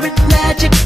pirate magic